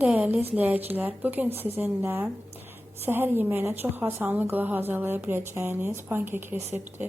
değerli izleyiciler, bugün sizinle səhər yeməyinə çox asanlıqla hazırlaya pankek resepti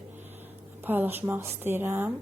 paylaşmaq istəyirəm.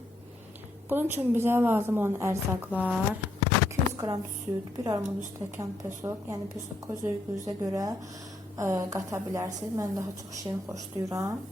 Bunun üçün bizə lazım olan ərzaqlar 200 qram süd, 1 armud stəkan pesok, yəni pesok zövqünüzə görə ə, qata bilərsiniz. Mən daha çox şirin xoşlayıram.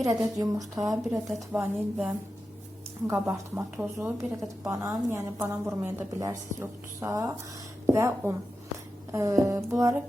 1 ədəd yumurta, 1 ədəd vanil və qabartma tozu, 1 ədəd banan, yəni banan vurmaya da bilərsiniz yoxdursa və un. Bunları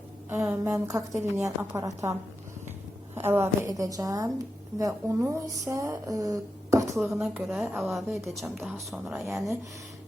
mən kokteyl eləyən aparata əlavə edəcəm və unu isə qatılığına görə əlavə edəcəm daha sonra. Yəni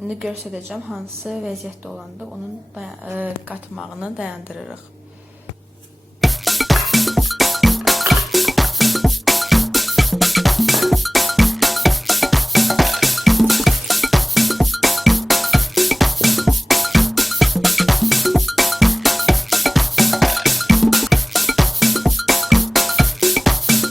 indi göstərəcəm hansı vəziyyətdə olanda onun qatmağını dayandırırıq.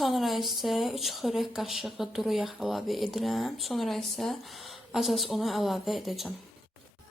Sonra isə 3 xörək qaşığı duru yağ əlavə edirəm. Sonra isə az-az unu əlavə edəcəm.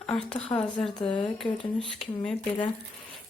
Artıq hazırdır. Gördüyünüz kimi belə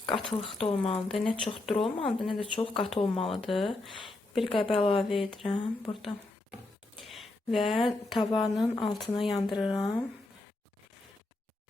qatılıqda olmalıdır. Nə çox duru olmalıdır, nə də çox qatı olmalıdır. Bir qəbə əlavə edirəm burada. Və tavanın altına yandırıram.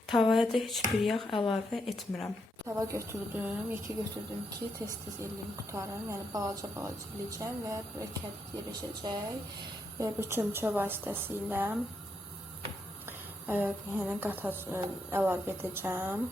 Tavaya da heç bir yağ əlavə etmirəm. Tava götürdüm, yekə götürdüm ki, tez-tez eləyim qutarım. Yəni balaca-balaca eləyəcəm və buraya kət yerləşəcək və bir çömçə vasitəsilə ə, yəni qatac ə, əlavə edəcəm.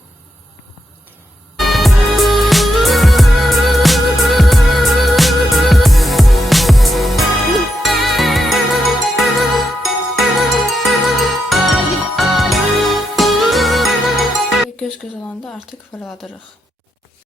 Olanda artıq fırladırıq.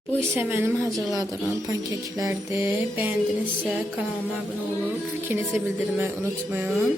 Bu isə mənim hazırladığım pankeklərdir. Bəyəndinizsə kanalıma abunə olub fikrinizi bildirməyi unutmayın.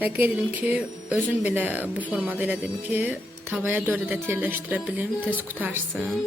Və qeyd edim ki, özüm belə bu formada elədim ki, tavaya 4 ədəd yerləşdirə bilim, tez qutarsın.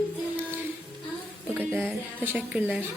Bu qədər. Təşəkkürlər.